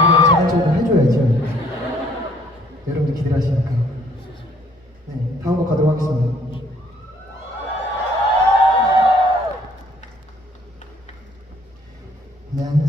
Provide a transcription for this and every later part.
우리가 전환적으로 해줘야죠. 여러분들 기대를 하시니까. 네, 다음 곡 가도록 하겠습니다.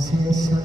세상에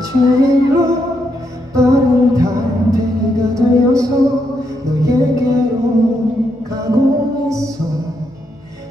제일로 빠른 달팽이가 되어서 너에게로 가고 있어.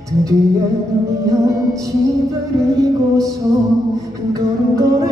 드디어 널 위한 집을 이고서 한 걸음 걸을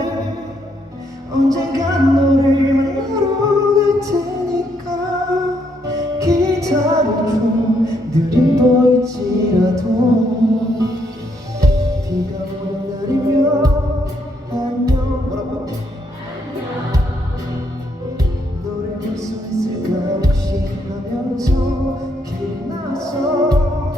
언젠간 너를 만나러 갈 테니까 기다려줘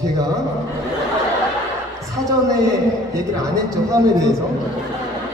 제가 사전에 얘기를 안 했죠 화음에 대해서.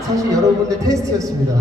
사실 여러분들 테스트였습니다.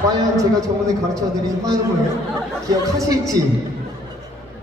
과연 제가 저번에 가르쳐드린 화음을 기억하실지.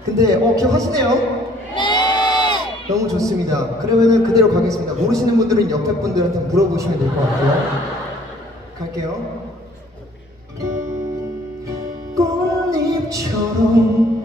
근데 어 기억하시네요? 네! 너무 좋습니다. 그러면은 그대로 가겠습니다. 모르시는 분들은 옆에 분들한테 물어보시면 될 것 같고요. 갈게요. 꽃잎처럼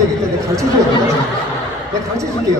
되겠다. 내가 가르쳐줘야 돼. 내가 가르쳐줄게요.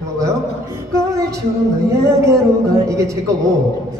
해볼까요? 꽃잎처럼 너에게로 갈 이게 제 거고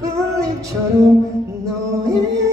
꽃잎처럼 너에게로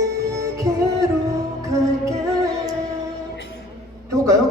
갈게 해볼까요?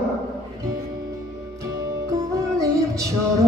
꽃잎처럼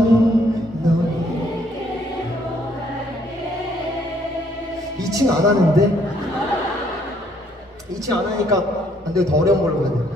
너에게로 갈게 2층 안 하는데 2층 안 하니까 안 돼요. 더 어려운 걸로 가야 돼요.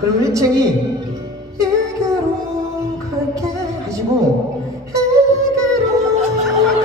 그럼 1층이 에게로 갈게 하시고 에게로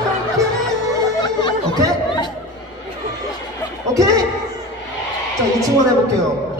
갈게 오케이? 오케이? 자 2층만 해볼게요.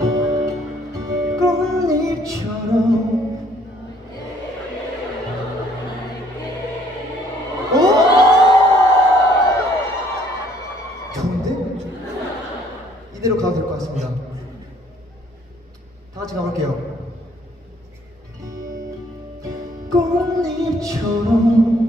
이대로 가도 될 것 같습니다. 다 같이 가볼게요. 꽃잎처럼